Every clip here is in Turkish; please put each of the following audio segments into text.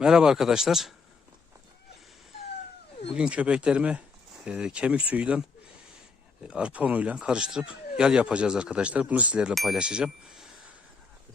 Merhaba arkadaşlar. Bugün köpeklerime e, kemik suyuyla e, arpa unuyla karıştırıp yal yapacağız arkadaşlar. Bunu sizlerle paylaşacağım.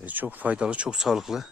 E, çok faydalı, çok sağlıklı.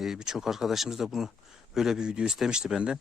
E, Birçok arkadaşımız da bunu böyle bir video istemişti benden.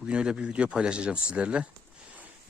Bugün öyle bir video paylaşacağım sizlerle.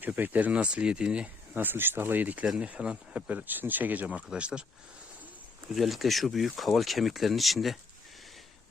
Köpeklerin nasıl yediğini, nasıl iştahla yediklerini falan hep şimdi çekeceğim arkadaşlar. Özellikle şu büyük kaval kemiklerinin içinde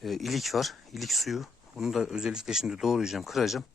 e, ilik var. İlik suyu. Bunu da özellikle şimdi doğrayacağım, kıracağım.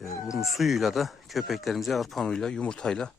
E, bunun suyuyla da köpeklerimize arpanuyla, yumurtayla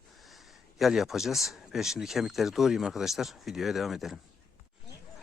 yal yapacağız. Ben şimdi kemikleri doğrayayım arkadaşlar. Videoya devam edelim.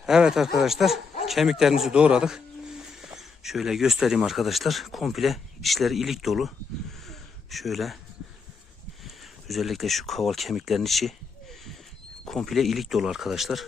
Evet arkadaşlar, kemiklerimizi doğradık. Şöyle göstereyim arkadaşlar. Komple içleri ilik dolu. Şöyle özellikle şu kaval kemiklerin içi komple ilik dolu arkadaşlar.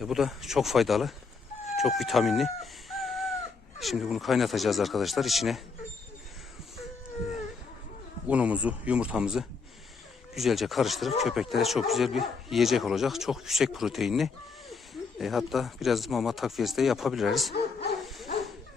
E, bu da çok faydalı. Çok vitaminli. Şimdi bunu kaynatacağız arkadaşlar. İçine unumuzu, yumurtamızı güzelce karıştırıp köpeklere çok güzel bir yiyecek olacak. Çok yüksek proteinli. E, hatta biraz mama takviyesi de yapabiliriz.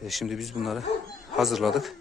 E, şimdi biz bunları hazırladık.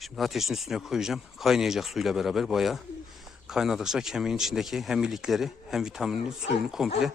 Şimdi ateşin üstüne koyacağım. Kaynayacak suyla beraber bayağı. Kaynadıkça kemiğin içindeki hem ilikleri hem vitaminli suyunu komple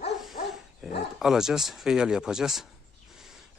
e, alacağız ve yal yapacağız.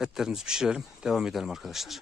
Etlerimizi pişirelim. Devam edelim arkadaşlar.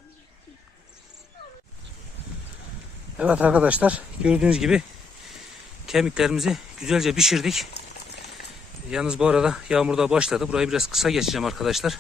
Evet arkadaşlar gördüğünüz gibi kemiklerimizi güzelce pişirdik. Yalnız bu arada yağmur da başladı. Burayı biraz kısa geçeceğim arkadaşlar.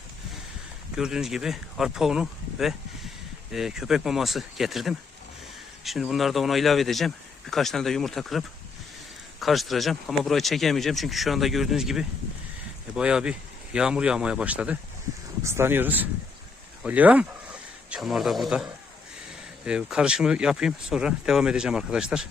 Gördüğünüz gibi arpa unu ve e, köpek maması getirdim. Şimdi bunları da ona ilave edeceğim. Birkaç tane de yumurta kırıp karıştıracağım. Ama burayı çekemeyeceğim çünkü şu anda gördüğünüz gibi e, bayağı bir yağmur yağmaya başladı. Islanıyoruz. Oğlum. Çamur da burada. E, karışımı yapayım sonra devam edeceğim arkadaşlar.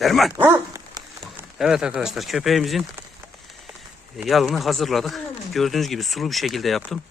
Derman. Evet arkadaşlar köpeğimizin e, yalını hazırladık. Gördüğünüz gibi sulu bir şekilde yaptım.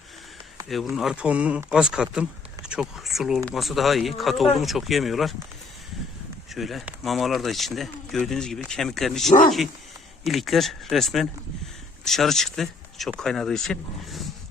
E, bunun arpa ununu az kattım. Çok sulu olması daha iyi. Kat oldu mu çok yemiyorlar. Şöyle mamalar da içinde. Gördüğünüz gibi kemiklerin içindeki ilikler resmen dışarı çıktı. Çok kaynadığı için.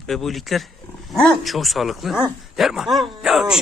Ve bu ilikler çok sağlıklı. Derman. Ya bir.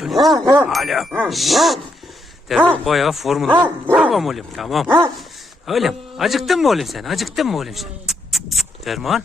Şşt. Derman bayağı formunda. Tamam oğlum tamam. Oğlum acıktın mı oğlum sen? Acıktın mı oğlum sen? Derman.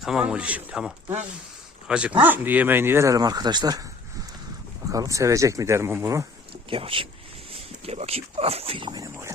Tamam oğlum tamam. Acıkmış. Şimdi yemeğini verelim arkadaşlar. Bakalım sevecek mi Derman bunu? Gel bakayım. Gel bakayım. Aferin benim oğlum.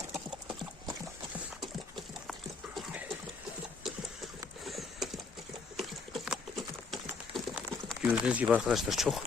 Gördüğünüz gibi arkadaşlar çok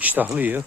iştahlı yiyor.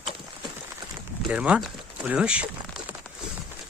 Derman, Uluş.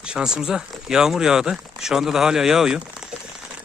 Şansımıza yağmur yağdı. Şu anda da hala yağıyor.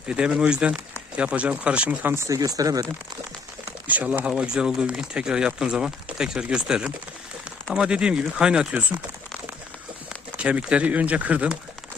E demin o yüzden yapacağım karışımı tam size gösteremedim. İnşallah hava güzel olduğu bir gün tekrar yaptığım zaman tekrar gösteririm. Ama dediğim gibi kaynatıyorsun. Kemikleri önce kırdım.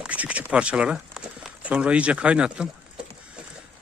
Küçük küçük parçalara. Sonra iyice kaynattım.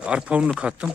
Arpa ununu kattım.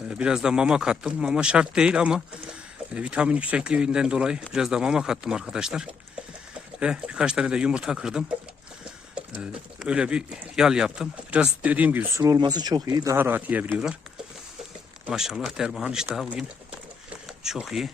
Ee, Biraz da mama kattım. Mama şart değil ama e, vitamin yüksekliğinden dolayı biraz da mama kattım arkadaşlar. Ve birkaç tane de yumurta kırdım. Ee, Öyle bir yal yaptım. Biraz dediğim gibi sulu olması çok iyi. Daha rahat yiyebiliyorlar. Maşallah Dermahan iştahı bugün çok iyi.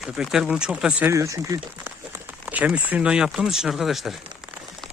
Köpekler bunu çok da seviyor çünkü kemik suyundan yaptığımız için arkadaşlar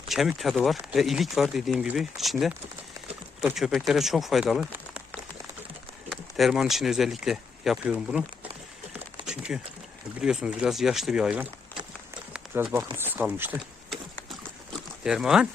kemik tadı var ve ilik var dediğim gibi içinde. Bu da köpeklere çok faydalı. Derman için özellikle yapıyorum bunu. Çünkü biliyorsunuz biraz yaşlı bir hayvan. Biraz bakımsız kalmıştı. Derman.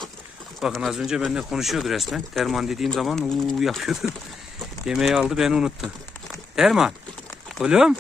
Bakın az önce benimle konuşuyordu resmen. Derman dediğim zaman uuu yapıyordu. Yemeği aldı beni unuttu. Derman. Oğlum.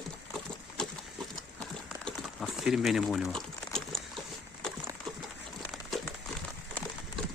Aferin benim oğluma.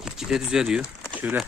Gitgide düzeliyor. Şöyle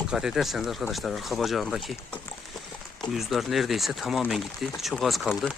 dikkat ederseniz arkadaşlar arka bacağındaki uyuzlar neredeyse tamamen gitti. Çok az kaldı.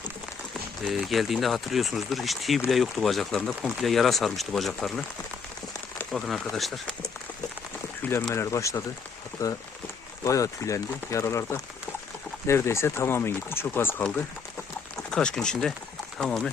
Ee, geldiğinde hatırlıyorsunuzdur. Hiç tüy bile yoktu bacaklarında. Komple yara sarmıştı bacaklarını. Bakın arkadaşlar. Tüylenmeler başladı. Hatta bayağı tüylendi. Yaralar da neredeyse tamamen gitti. Çok az kaldı. Birkaç gün içinde tamamen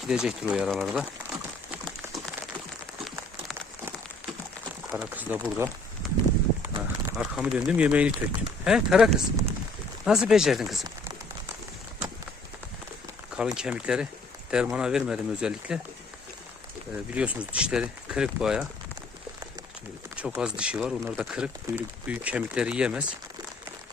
gidecektir o yaralarda. Kara kız da burada. Arkamı döndüm yemeğini töktüm. He kara kız. Nasıl becerdin kızım? Kalın kemikleri dermana vermedim özellikle. Ee, biliyorsunuz dişleri kırık bayağı. Çok az dişi var. Onlar da kırık. Büyük, büyük kemikleri yiyemez.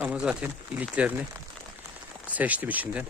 Ama zaten iliklerini seçtim içinden.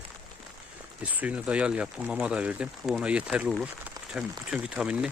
E, suyunu da yal yaptım. Mama da verdim. Bu ona yeterli olur. Bütün, bütün vitaminini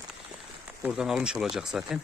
oradan almış olacak zaten.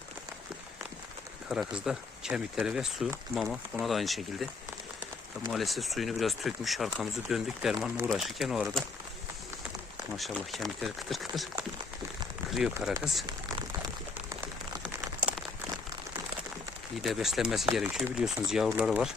Kara kız da kemikleri ve su, mama. Ona da aynı şekilde. Maalesef suyunu biraz tökmüş. Arkamızı döndük dermanla uğraşırken o arada. Maşallah kemikleri kıtır kıtır. Kırıyor kara kız. İyi de beslenmesi gerekiyor. Biliyorsunuz yavruları var.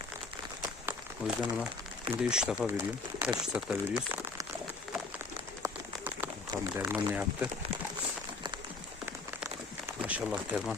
O yüzden ona günde 3 defa veriyorum. Her fırsatta veriyoruz. Bakalım Derman ne yaptı. Maşallah Derman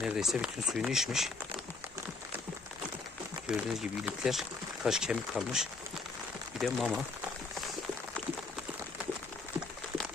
neredeyse bütün suyunu içmiş. Gördüğünüz gibi ilikler kaş kemik kalmış. Bir de mama.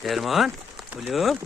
Derman. Oğlum.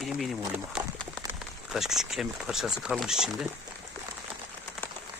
Benim benim oğluma. Kaç küçük kemik parçası kalmış içinde.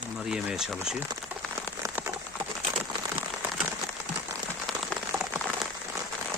Bunları yemeye çalışıyor.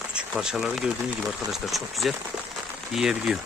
Küçük parçaları gördüğünüz gibi arkadaşlar çok güzel yiyebiliyor.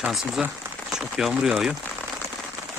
Şansımıza çok yağmur yağıyor.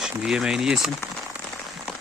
Şimdi yemeğini yesin.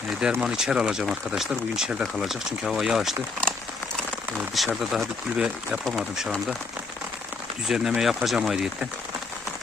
E, derman içeri alacağım arkadaşlar. Bugün içeride kalacak çünkü hava yağışlı. E, dışarıda daha bir kulübe yapamadım şu anda. Düzenleme yapacağım ayrıyetten.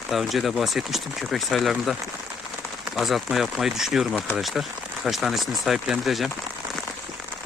Daha önce de bahsetmiştim. Köpek sayılarında azaltma yapmayı düşünüyorum arkadaşlar. Birkaç tanesini sahiplendireceğim.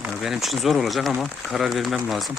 E, Benim için zor olacak ama karar vermem lazım.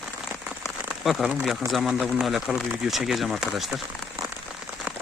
Bakalım yakın zamanda bununla alakalı bir video çekeceğim arkadaşlar.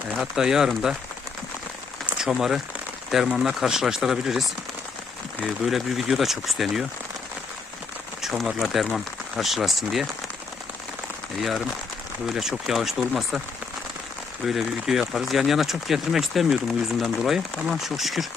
E, hatta yarın da çomarı dermanla karşılaştırabiliriz. E, böyle bir video da çok isteniyor. Çomarla derman karşılaşsın diye. E, yarın böyle çok yağışlı olmazsa böyle bir video yaparız. Yan yana çok getirmek istemiyordum bu yüzünden dolayı ama çok şükür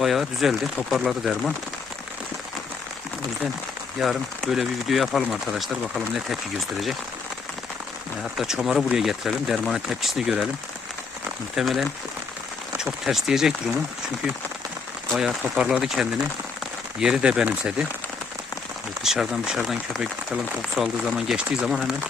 bayağı düzeldi. Toparladı derman. O yüzden yarın böyle bir video yapalım arkadaşlar. Bakalım ne tepki gösterecek. E, hatta çomarı buraya getirelim. Dermanın tepkisini görelim. Muhtemelen çok ters diyecektir onu. Çünkü bayağı toparladı kendini. Yeri de benimsedi. Dışarıdan dışarıdan köpek falan kokusu aldığı zaman geçtiği zaman hemen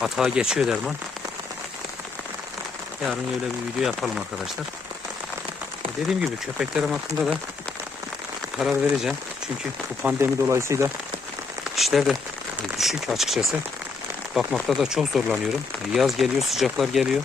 atağa geçiyor derman. Yarın öyle bir video yapalım arkadaşlar. E, Dediğim gibi köpeklerim hakkında da karar vereceğim. Çünkü bu pandemi dolayısıyla işler de e, düşük açıkçası. Bakmakta da çok zorlanıyorum. E, Yaz geliyor, sıcaklar geliyor.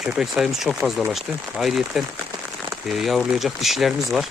Köpek sayımız çok fazlalaştı. Ayrıyetten e, yavrulayacak dişilerimiz var.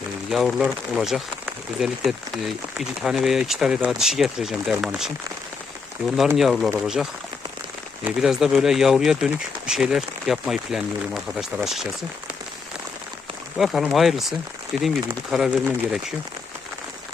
E, yavrular olacak. Özellikle e, bir tane veya iki tane daha dişi getireceğim derman için. E, onların yavruları olacak. E, biraz da böyle yavruya dönük bir şeyler yapmayı planlıyorum arkadaşlar açıkçası. Bakalım hayırlısı. Dediğim gibi bir karar vermem gerekiyor.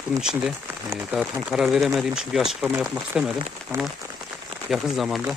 Bunun için de e, daha tam karar veremediğim için bir açıklama yapmak istemedim. Ama yakın zamanda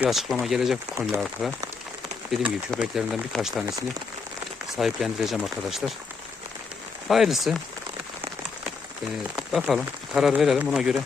bir açıklama gelecek bu konuyla alakalı. Dediğim gibi köpeklerimden birkaç tanesini sahiplendireceğim arkadaşlar. Hayırlısı. Ee, bakalım bir karar verelim ona göre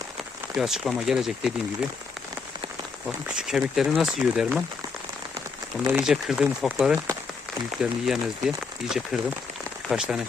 bir açıklama gelecek dediğim gibi. Bakın küçük kemikleri nasıl yiyor derman. Onları iyice kırdığım ufakları büyüklerini yiyemez diye iyice kırdım. Birkaç tane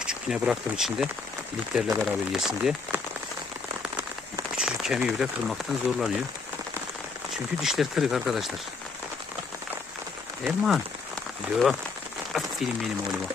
küçük yine bıraktım içinde. iliklerle beraber yesin diye. Küçücük kemiği bile kırmaktan zorlanıyor. Çünkü dişler kırık arkadaşlar. Erman. Alo. Aferin benim oğluma.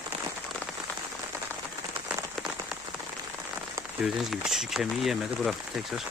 Gördüğünüz gibi küçücük kemiği yemedi bıraktı tekrar.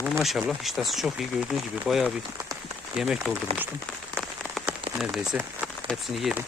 Ama maşallah iştahı çok iyi. Gördüğünüz gibi bayağı bir yemek doldurmuştum. Neredeyse hepsini yedi.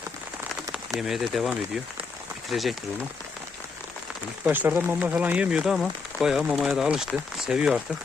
Yemeye de devam ediyor. Bitirecektir onu. İlk başlarda mama falan yemiyordu ama bayağı mamaya da alıştı. Seviyor artık.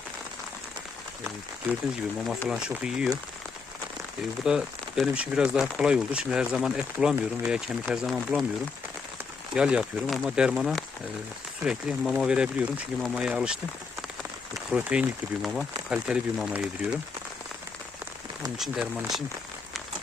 Ee, gördüğünüz gibi mama falan çok iyi yiyor. Ee, bu da benim için biraz daha kolay oldu. Şimdi her zaman et bulamıyorum veya kemik her zaman bulamıyorum. Yal yapıyorum ama dermana e, sürekli mama verebiliyorum. Çünkü mamaya alıştı. Protein yüklü bir mama. Kaliteli bir mama yediriyorum. Onun için derman için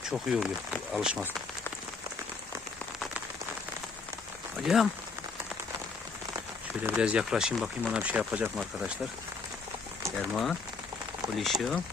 çok iyi oluyor alışması. Hocam. Şöyle biraz yaklaşayım bakayım ona bir şey yapacak mı arkadaşlar. Derman. Polişim.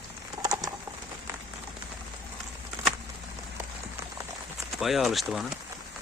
Bayağı alıştı bana.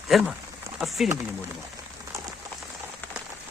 Derman. Aferin benim oğluma.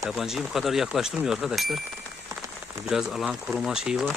Yabancıyı bu kadar yaklaştırmıyor arkadaşlar. Biraz alan koruma şeyi var.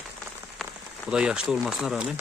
O da yaşlı olmasına rağmen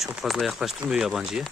çok fazla yaklaştırmıyor yabancıyı.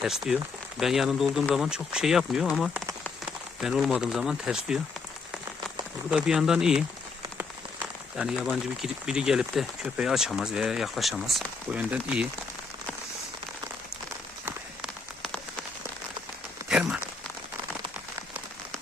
Tersliyor. Ben yanında olduğum zaman çok şey yapmıyor ama ben olmadığım zaman tersliyor. Bu da bir yandan iyi. Yani yabancı bir biri gelip de köpeği açamaz veya yaklaşamaz. Bu yönden iyi. Derman.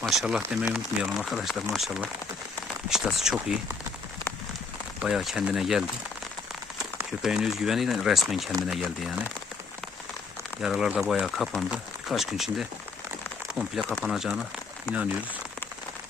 Maşallah demeyi unutmayalım arkadaşlar maşallah. İştahı çok iyi. Bayağı kendine geldi. Köpeğin özgüveniyle resmen kendine geldi yani. Yaralar da bayağı kapandı. Birkaç gün içinde komple kapanacağına inanıyoruz.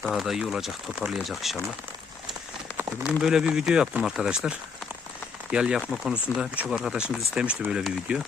Daha da iyi olacak, toparlayacak inşallah. E, Bugün böyle bir video yaptım arkadaşlar. Yel yapma konusunda birçok arkadaşımız istemişti böyle bir video.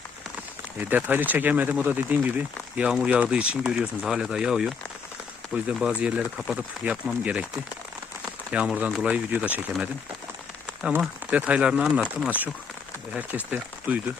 E, detaylı çekemedim. O da dediğim gibi yağmur yağdığı için görüyorsunuz hala da yağıyor. O yüzden bazı yerleri kapatıp yapmam gerekti. Yağmurdan dolayı video da çekemedim. Ama detaylarını anlattım az çok. Herkes de duydu.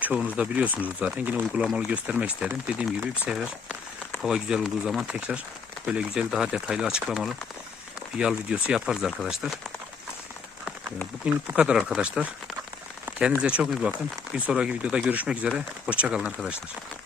Çoğunuz da biliyorsunuz zaten. Yine uygulamalı göstermek istedim. Dediğim gibi bir sefer hava güzel olduğu zaman tekrar böyle güzel daha detaylı açıklamalı bir yal videosu yaparız arkadaşlar. E, Bugünlük bu kadar arkadaşlar. Kendinize çok iyi bakın. Bir sonraki videoda görüşmek üzere. Hoşçakalın arkadaşlar.